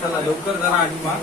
चला लवकर जरा आणि मा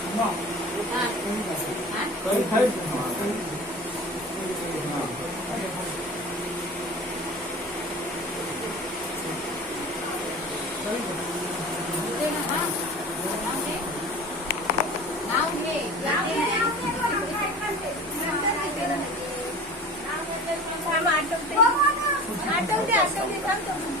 आठवते आठवते सांगतो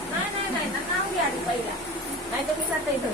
नाही घ्या आधी पहिला नाही तर मी जाता इथं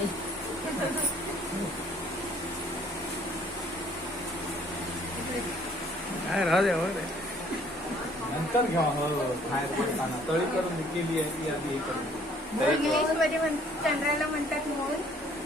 नंतर घ्या हो, बाहेर पडताना. तळी करून केली आहे ती आधी हे करून इंग्लिशमध्ये चंद्राला म्हणतात मोर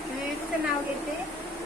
विवेकचं नाव घेते.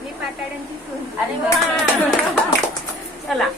मी पाताड्यांची सून. अरे चला.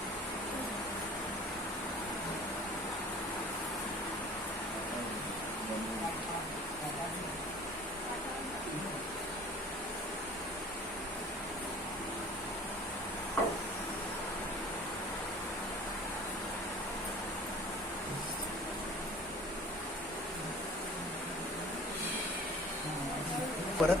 परत?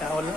काय बोल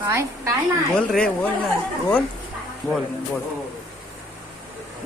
काय? काय नाही. बोल रे बोल ना. बोल. बोल बोल.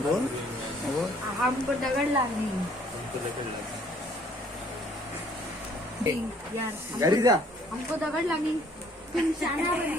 बोल. बोल. हमको दगड लागली यार घरी जा. हमको दगड लागली तुम शाना बनी.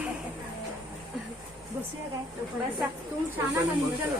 बसूया काय? बसा. तुम शाना बनी चलो.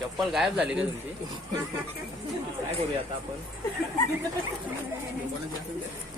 चप्पल गायब झाली का तुमची? काय करूया आता आपण?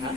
हा?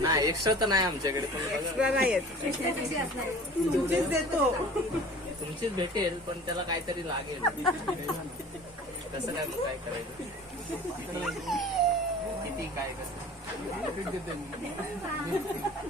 नाही एक्स्ट्रा तर नाही आमच्याकडे पण बघा. तुमचीच भेटेल पण त्याला काहीतरी लागेल. कसं काय मग काय करायचं? किती काय कसं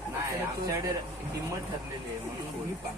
नाही आमच्याकडे किंमत ठरलेली आहे म्हणून बोलतो.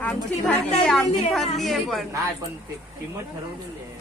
आमची भरली आमची भरली आहे पण नाही पण ते किंमत ठरवलेली आहे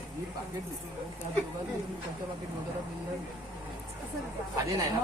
खाली नाही ना?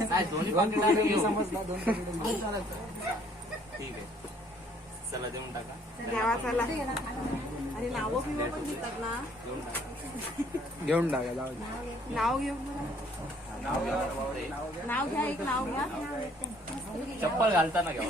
नाही दोन्ही पाकिट ठीक आहे चला देऊन टाका. देवा चला. आणि नावं पण घेतात ना. घेऊन टाका जाऊ. नाव घेऊन नाव घ्या बापरे. नाव घ्या एक नाव घ्या. चप्पल घालताना घ्या.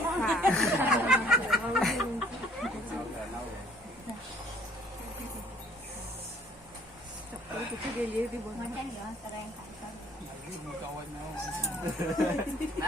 कुठे गेली ती बघ. नाही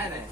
नाही.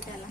त्याला.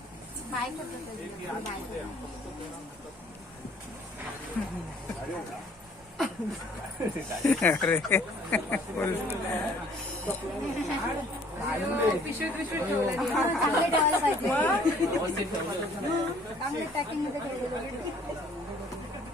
अरे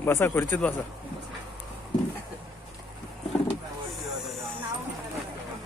बसा खुर्चीत बसा.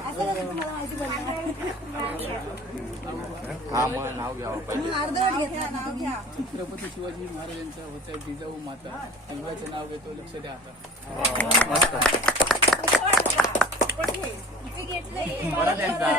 असं तुम्हाला माहिती हा मग नाव घ्यावं पाहिजे अर्धवट घेतला नाव घ्या छत्रपती शिवाजी महाराजांचं होतं जिजाऊ माता. त्यांचं नाव घेतो लक्ष द्या आता मस्त परत एकदा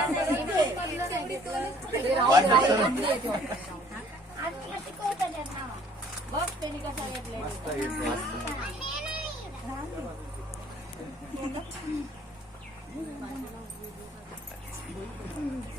बघ त्यांनी कसा घेतलाय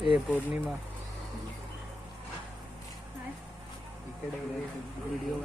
ए पौर्णिमा। इकडे व्हिडिओ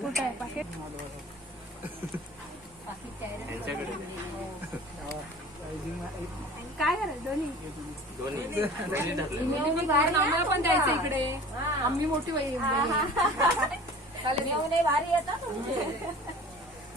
कुठं आहे पाकिट त्यांच्याकडे काय करायचं दोन्ही पण द्यायचं इकडे. आम्ही मोठी बाई मेवणे भारी येतात तुमचे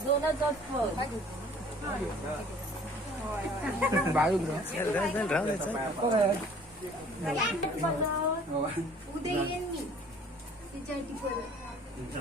दोनच चप्पल बाळू ग्रह चल, चल, चल, राहू दे, चल. उद्या येईन मी तिच्यासाठी परत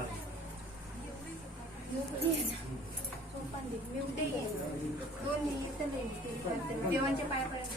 मी उद्या येईन दोन येतं नाही देवांच्या पायापर्यंत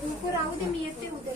नको राहू दे मी येते उद्या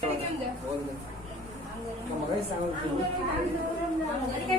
त्याच्या जागी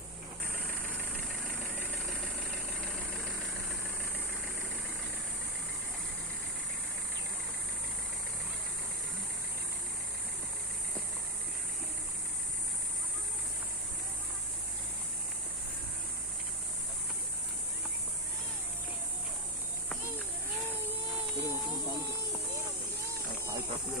आहे.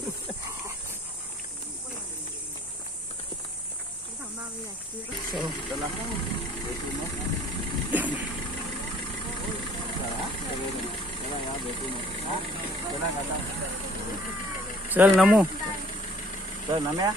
इकडे घेऊन जा. चल नमू चल नम्या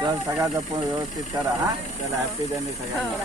चल सगळा जपून व्यवस्थित करा हा चला हॅपी जर्नी सगळ्यांना